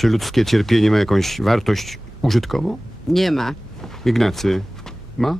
Czy ludzkie cierpienie ma jakąś wartość użytkową? Nie ma. Ignacy, ma?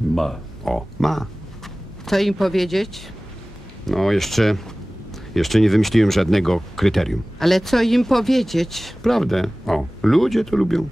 Ma. O, ma. Co im powiedzieć? No, jeszcze, jeszcze nie wymyśliłem żadnego kryterium. Ale co im powiedzieć? Prawdę. O, ludzie to lubią.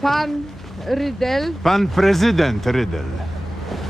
Pan Rydel, Pan prezydent Rydel.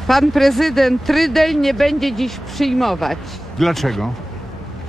Pan prezydent Rydel nie będzie dziś przyjmować. Dlaczego?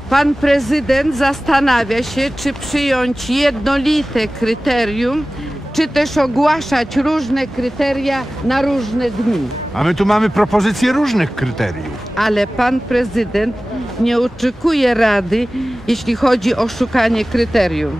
Pan prezydent zastanawia się, czy przyjąć jednolite kryterium, czy też ogłaszać różne kryteria na różne dni. A my tu mamy propozycje różnych kryteriów. Ale pan prezydent nie oczekuje rady, jeśli chodzi o szukanie kryterium.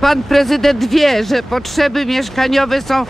Pan prezydent wie, że potrzeby mieszkaniowe są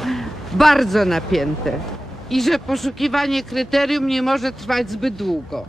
bardzo napięte i że poszukiwanie kryterium nie może trwać zbyt długo.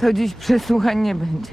To dziś przesłuchań nie będzie.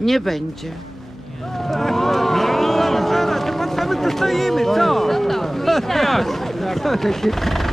Nie będzie. Co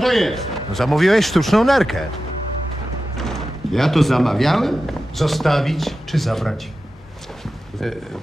to jest? Zamówiłeś sztuczną nerkę. Ja to zamawiałem? Zostawić czy zabrać?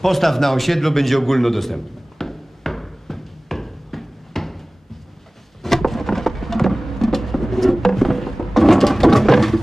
Postaw na osiedlu, będzie ogólnodostępny.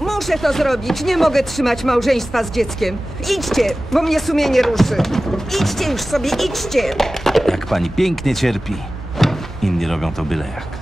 Muszę to zrobić. Nie mogę trzymać małżeństwa z dzieckiem. Idźcie, bo mnie sumienie ruszy. Idźcie już sobie, idźcie. Jak pani pięknie cierpi. Inni robią to byle jak.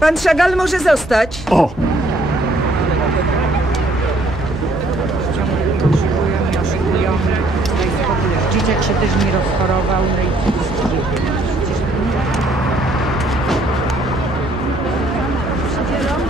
Pan Szagal może zostać. Dzieciak się też nie rozchorował, no i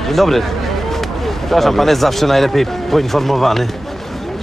Dzień dobry. Przepraszam, pan jest zawsze najlepiej poinformowany.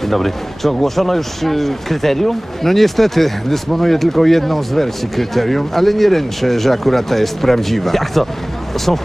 Dzień dobry. Czy ogłoszono już y, kryterium? No niestety, dysponuję tylko jedną z wersji kryterium, ale nie ręczę, że akurat ta jest prawdziwa. Jak to? To są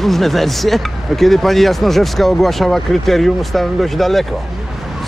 różne wersje? No, Kiedy pani Jasnorzewska ogłaszała kryterium, stałem dość daleko.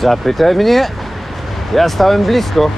Zapytaj mnie. Ja stałem blisko.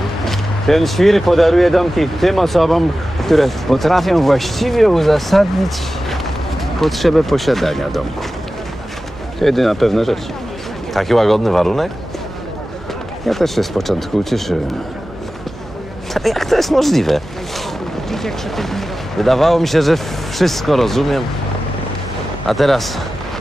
Ten świr podaruje domki tym osobom, które potrafią właściwie uzasadnić potrzebę posiadania domku. To jedyna pewna rzecz. Taki łagodny warunek? Ja też się z początku ucieszyłem. Ale Jak to jest możliwe? Wydawało mi się, że wszystko rozumiem, a teraz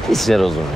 nic nie rozumiem.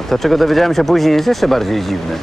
A to, czego dowiedziałem się później, jest jeszcze bardziej dziwne.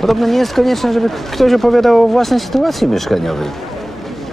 Podobno nie jest konieczne, żeby ktoś opowiadał o własnej sytuacji mieszkaniowej.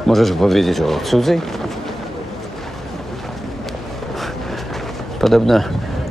Możesz opowiedzieć o cudzej? Podobno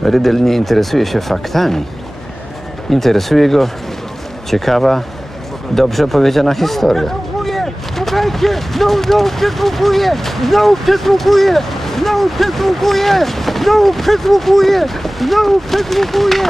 Rydel nie interesuje się faktami. Interesuje go ciekawa, dobrze opowiedziana historia. Znowu, znowu przesłuchuję! Znowu przesłuchuję! Znowu przesłuchuję! Znowu przesłuchuję! Znowu przesłuchuję!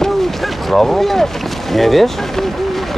Znowu Znowu? Nie wiesz?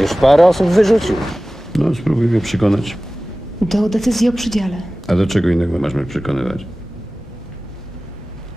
Już parę osób wyrzucił. No, spróbuj mnie przekonać. Do decyzji o przydziale. A do czego innego masz mnie przekonywać?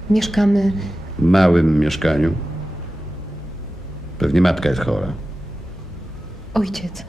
Mieszkamy. W małym mieszkaniu. Pewnie matka jest chora. Ojciec.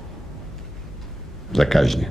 Zakaźnie.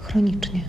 Chronicznie.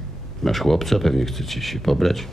Masz chłopca, pewnie chcecie się pobrać.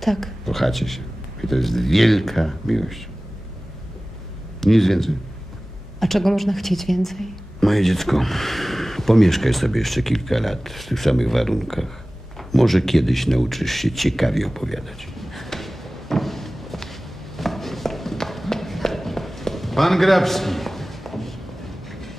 Tak. Kochacie się. I to jest wielka miłość. Nic więcej. A czego można chcieć więcej? Moje dziecko, pomieszkaj sobie jeszcze kilka lat w tych samych warunkach. Może kiedyś nauczysz się ciekawie opowiadać. Pan Grabski.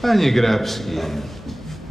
Panie Grabski.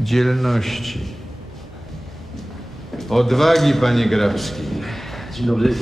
Dzielności. Odwagi, panie Grabski. Dzień dobry.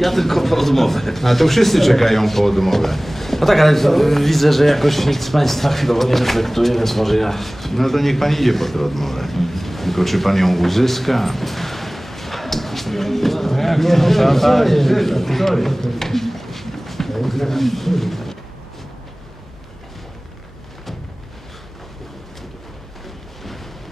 Ja tylko po rozmowę. A to wszyscy czekają po odmowę. No tak, ale y, widzę, że jakoś nikt z Państwa chwilowo nie reflektuje, więc może ja... No to niech pan idzie po tę odmowę. Tylko czy pan ją uzyska?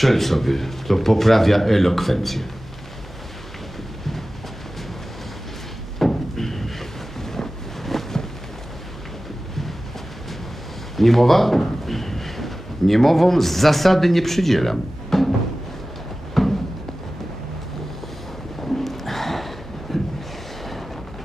Strzel sobie, to poprawia elokwencję. Niemowa? Niemową z zasady nie przydzielam.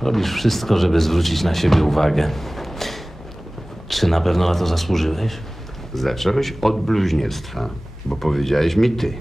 Robisz wszystko, żeby zwrócić na siebie uwagę. Czy na pewno na to zasłużyłeś? Zacząłeś od bluźnierstwa, bo powiedziałeś mi ty.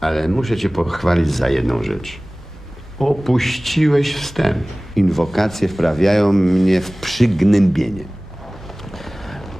Ale muszę cię pochwalić za jedną rzecz. Opuściłeś wstęp. Inwokacje wprawiają mnie w przygnębienie.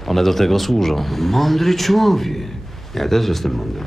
One do tego służą. Mądry człowiek. Ja też jestem mądry.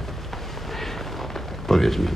Powiedz mi,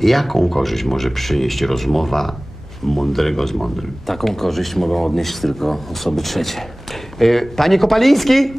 jaką korzyść może przynieść rozmowa mądrego z mądrym? Taką korzyść mogą odnieść tylko osoby trzecie. E, Panie Kopaliński?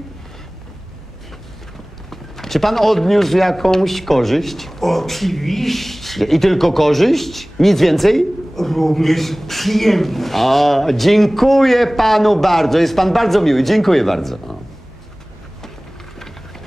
Czy pan odniósł jakąś korzyść? Oczywiście, I tylko korzyść? Nic więcej? również przyjemnie. A, dziękuję panu bardzo. Jest pan bardzo miły. Dziękuję bardzo.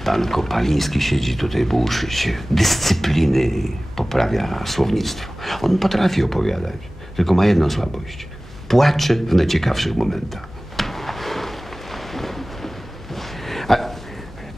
Pan Kopaliński siedzi tutaj, bo uczy się dyscypliny, poprawia słownictwo. On potrafi opowiadać, tylko ma jedną słabość. Płacze w najciekawszych momentach.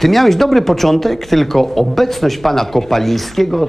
Ty miałeś dobry początek, tylko obecność pana Kopalińskiego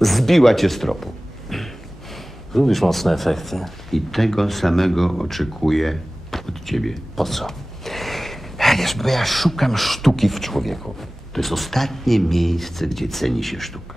zbiła cię z tropu. Lubisz mocne efekty. I tego samego oczekuję od ciebie. Po co? Wiesz, bo ja szukam sztuki w człowieku. To jest ostatnie miejsce, gdzie ceni się sztuka.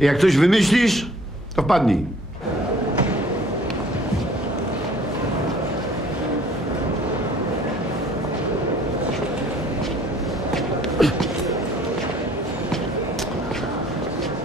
Jak coś wymyślisz, to wpadnij.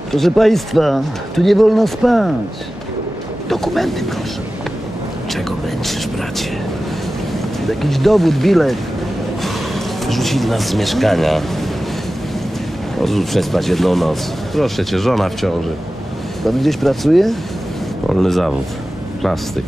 Proszę Państwa, tu nie wolno spać. Dokumenty proszę. Czego męczysz, bracie? Jakiś dowód, bilet. Rzucili nas z mieszkania. Pozwól przespać jedną noc. Proszę cię, żona w ciąży. Pan gdzieś pracuje? Wolny zawód. Plastyk.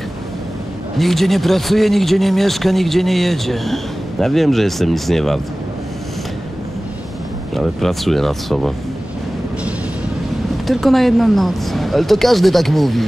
Nigdzie nie pracuje, nigdzie nie mieszka, nigdzie nie jedzie. Ja wiem, że jestem nic nie wart. Ale pracuję nad sobą. Tylko na jedną noc. Ale to każdy tak mówi.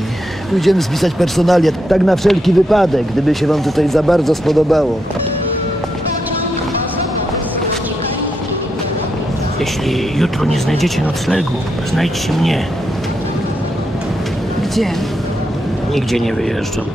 Pójdziemy spisać personalia, tak na wszelki wypadek, gdyby się wam tutaj za bardzo spodobało. Jeśli jutro nie znajdziecie noclegu, znajdźcie mnie. Gdzie? Nigdzie nie wyjeżdżam.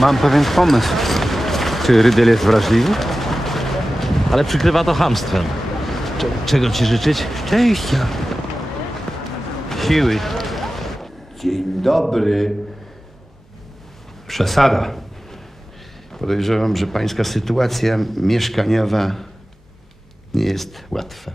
Mam pewien pomysł. Czy Rydel jest wrażliwy? Ale przykrywa to hamstwem. Czego ci życzyć? Szczęścia. Siły. Dzień dobry. Przesada. Podejrzewam, że pańska sytuacja mieszkaniowa nie jest łatwa.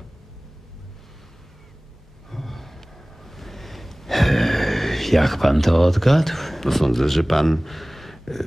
Jak pan to odgadł? No sądzę, że pan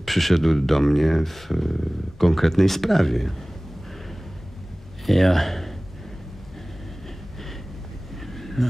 przyszedł do mnie w e, konkretnej sprawie. Ja. No,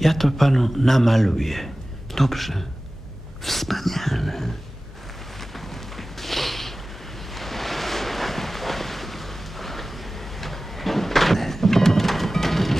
ja to panu namaluję. Dobrze. Wspaniale.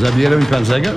Zabiera mi pan zegar?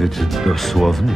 Zbyt dosłowny.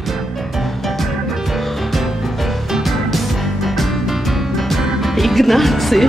Ignacy.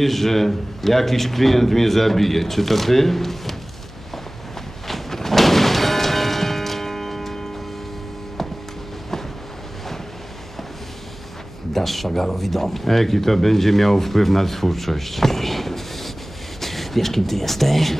Mi, że jakiś klient mnie zabije. Czy to ty? Dasz Szagalowi dom. A jaki to będzie miało wpływ na twórczość? Wiesz, kim ty jesteś?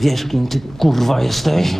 Wiesz, kim ty kurwa jesteś?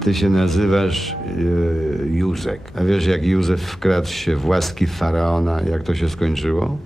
Ty się nazywasz yy, Józek. A wiesz, jak Józef wkradł się w łaski faraona, jak to się skończyło?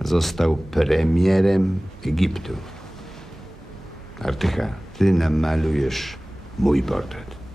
Został premierem Egiptu. Artycha, ty namalujesz mój portret.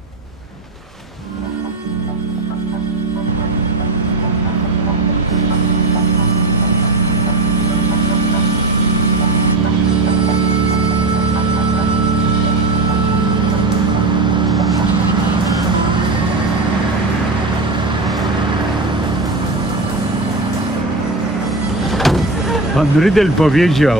Pan Rydel powiedział,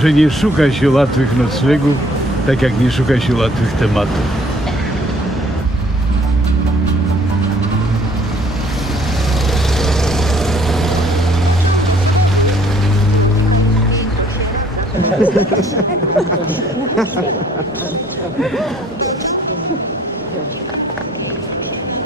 że nie szuka się łatwych noclegów, tak jak nie szuka się łatwych tematów.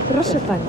Proszę pani,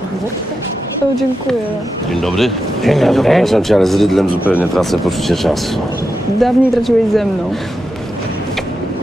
O, dziękuję. Dzień dobry. Dzień dobry. Przepraszam cię, ale z Rydlem zupełnie tracę poczucie czasu. Dawniej traciłeś ze mną.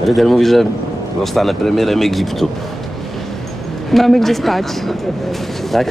Rydel mówi, że zostanę premierem Egiptu. Mamy gdzie spać. Tak?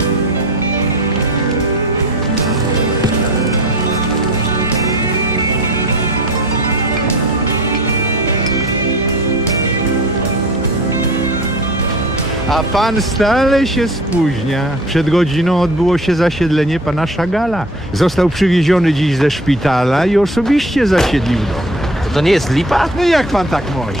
A pan stale się spóźnia. Przed godziną odbyło się zasiedlenie pana Szagala. Został przywieziony dziś ze szpitala i osobiście zasiedlił dom. To nie jest lipa? No jak pan tak może?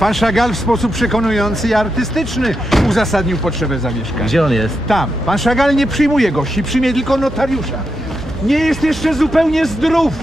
Pan Szagal w sposób przekonujący i artystyczny uzasadnił potrzebę zamieszkania. Gdzie on jest? Tam. Pan Szagal nie przyjmuje gości, przyjmie tylko notariusza. Nie jest jeszcze zupełnie zdrów.